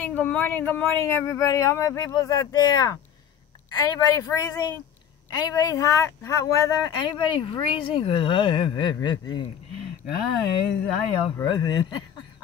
morning, good morning, good morning, everybody. All my peoples out there. Anybody freezing? Anybody hot? Hot weather? Anybody freezing? Cause I am freezing. Guys, I am freezing.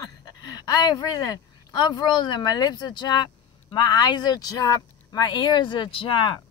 I ain't freezing. I'm frozen. My lips are chapped. My eyes are chapped. My ears are chapped.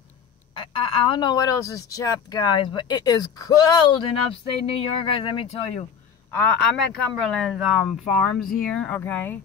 I, I, I don't know what else is chapped, guys, but it is cold in upstate New York, guys. Let me tell you. Uh, I'm at Cumberland um, Farms here, okay?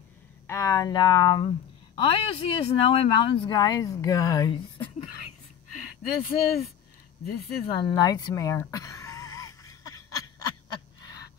And um, all you see is snow and mountains, guys. Guys, guys, this is this is a nightmare.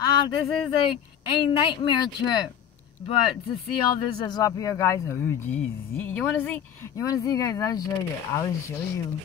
Uh, this is a a nightmare trip. But to see all this is up here, guys. Oh, jeez. You want to see? You want to see, guys? I'll show you. I'll show you.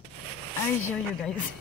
I'll show you, guys.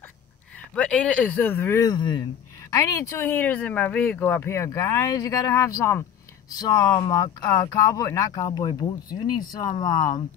but it is a thrilling. I need two heaters in my vehicle up here, guys. You gotta have some, some uh, uh, cowboy, not cowboy boots. You need some, um,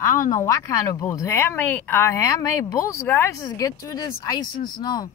I don't know what kind of boots. Handmade, uh, handmade boots, guys, to get through this ice and snow.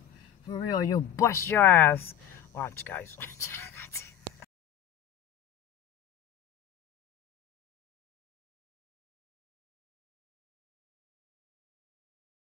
For real, you'll bust your ass. Watch, guys. Watch.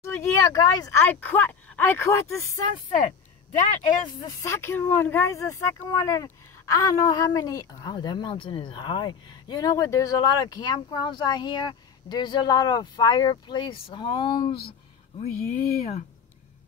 So yeah, guys, I caught I caught the sunset. That is the second one, guys. The second one, and I don't know how many. Oh, that mountain is high. You know what? There's a lot of campgrounds out here. There's a lot of fireplace homes. Oh yeah,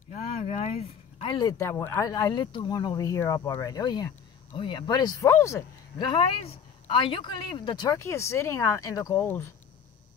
yeah, guys. I lit that one. I, I lit the one over here up already. Oh yeah, oh yeah. But it's frozen, guys. Uh, you can leave. The turkey is sitting out in the cold.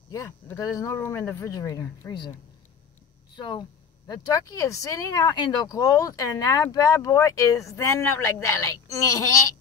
Yeah, because there's no room in the refrigerator, freezer. So the turkey is sitting out in the cold, and that bad boy is standing up like that, like,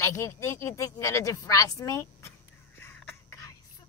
like you think you think you're gonna defrost me, guys.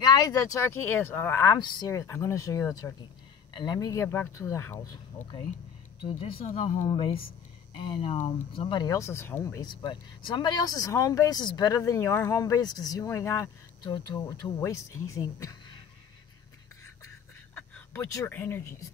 Guys, the turkey is. Uh, I'm serious. I'm gonna show you the turkey, and let me get back to the house, okay? To this other home base, and um, somebody else's home base, but somebody else's home base is better than your home base because you ain't got to to to waste anything. but your energies.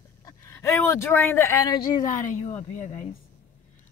it will drain the energies out of you up here, guys.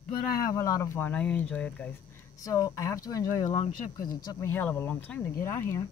But I have a lot of fun. I enjoy it, guys. So I have to enjoy a long trip because it took me hell of a long time to get out here.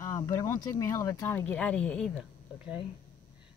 Uh, but it won't take me hell of a time to get out of here either, okay?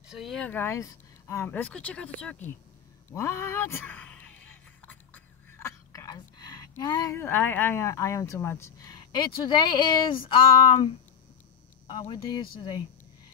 So yeah, guys, um, let's go check out the turkey. What? guys, guys, I, I, I am too much. It today is um, uh, what day is today?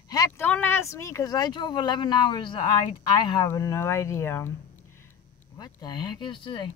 Heck, don't ask me because I drove 11 hours. I I have no idea. What the heck is today?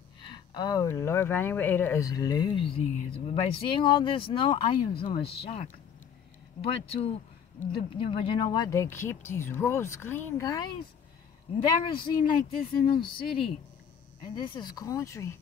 Oh, Lord, Vanny Ada is losing it. By seeing all this snow, I am so much shocked. But to, the, but you know what? They keep these roads clean, guys. Never seen like this in no city. And this is country.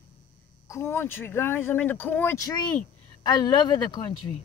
Country, guys. I'm in the country. I love it, the country.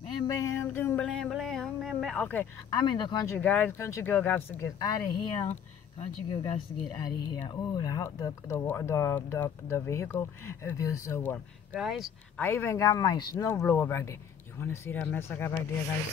Bam, bam, doom, blam, blam, bam, bam. Okay, I'm in the country, guys. Country girl got to get out of here. Country girl got to get out of here. Oh, the the the the the, the vehicle it feels so warm, guys. I even got my snow blower back there. You want to see that mess I got back there, guys?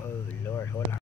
Oh Lord, hold on.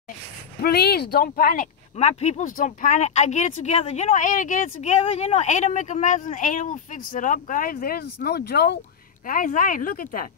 Please don't panic. My peoples don't panic. I get it together. You know, Ada get it together. You know, Ada make a mess and Ada will fix it up, guys. There's Snow Joe. Guys, I look at that.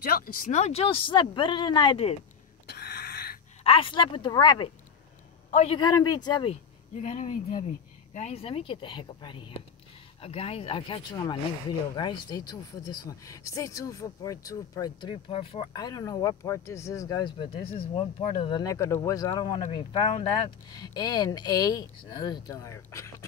Joe, Snow Joe slept better than I did. I slept with the rabbit. Oh, you gotta meet Debbie. You gotta meet Debbie. Guys, let me get the heck up out of here. Uh, guys, I'll catch you on my next video. Guys, stay tuned for this one. Stay tuned for part two, part three, part four. I don't know what part this is, guys, but this is one part of the neck of the woods I don't want to be found at in a snowstorm.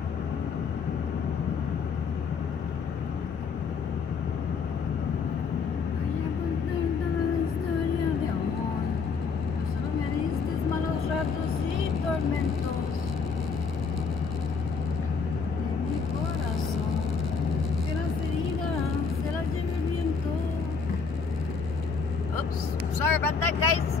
Sorry about that, guys.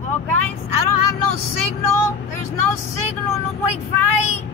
So oh, guys, I don't have no signal. There's no signal, no Wi-Fi.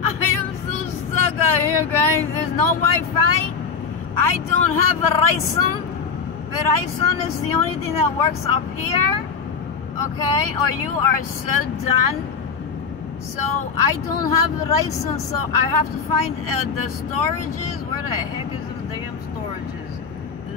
I am so here, guys. There's no Wi-Fi. I don't have Verizon. Verizon is the only thing that works up here. Okay, or you are so done. So I don't have Verizon, so I have to find uh, the storages. Where the heck is the damn storages?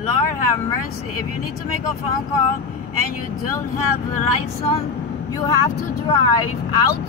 Lord have mercy. If you need to make a phone call and you don't have Verizon, you have to drive out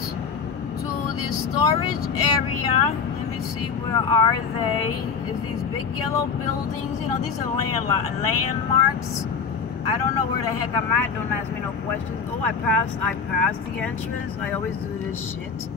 to the storage area. Me see, where are they? Is these big yellow buildings? You know, these are land, landmarks. I don't know where the heck I'm at. Don't ask me no questions. Oh, I passed. I passed the entrance. I always do this shit.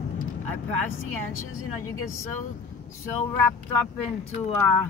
I passed the entrance. You know, you get so so wrapped up into. uh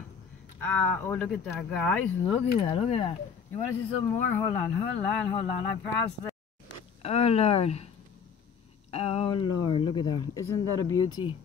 uh Oh, look at that, guys. Look at that. Look at that. You want to see some more? Hold on. Hold on. Hold on. I passed the. Oh Lord. Oh Lord. Look at that. Isn't that a beauty?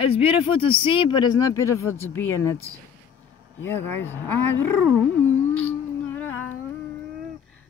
It's beautiful to see, but it's not beautiful to be in it. Yeah, guys.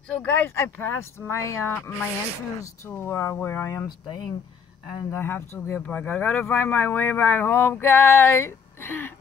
So guys, I passed my uh, my entrance to uh, where I am staying, and I have to get back. I gotta find my way back home, guys.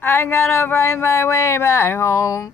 I gotta find my way back home.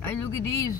I look at these.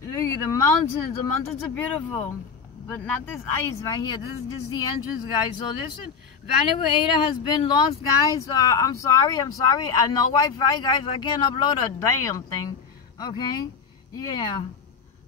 Look at the mountains. The mountains are beautiful but not this ice right here. This is just the entrance, guys. So listen, Vanny Ada has been lost, guys. Uh, I'm sorry. I'm sorry. I know Wi-Fi, guys. I can't upload a damn thing. Okay? Yeah.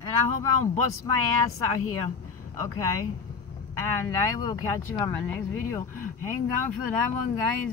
And I hope I don't bust my ass out here. Okay? And I will catch you on my next video. Hang on for that one, guys.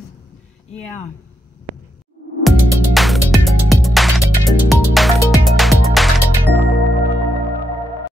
Yeah.